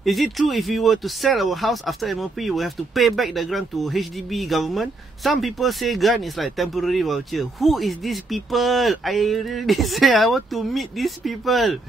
Is it true if you were to sell our house after MOP, will have to pay back the grant to HDB government? Some people say grant is like temporary voucher. Who is these people? I really say I want to meet these people.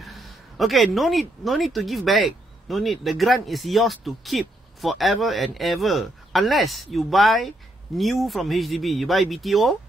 Okay, no need, no need to give back. No need. The grant is yours to keep forever and ever. Unless you buy new from HDB. You buy BTO,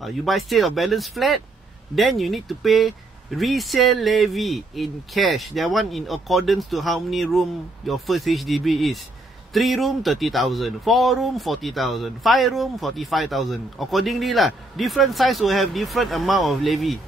uh, you buy sale of balance flat, then you need to pay resale levy in cash. That one in accordance to how many room your first HDB is. 3 room 30,000, 4 room 40,000, 5 room 45,000. Accordingly lah, different size will have different amount of levy.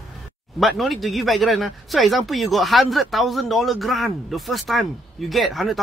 But no need to give back grant. Huh? So example, you got $100,000 grant the first time you get $100,000.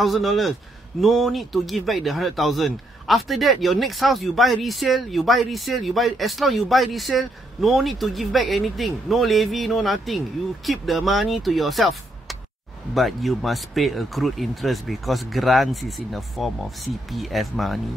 No need to give back the 100,000. After that, your next house, you buy resale, you buy resale, you buy, as long you buy resale, no need to give back anything. No levy, no nothing. You keep the money to yourself. But you must pay accrued interest because grants is in the form of CPF money.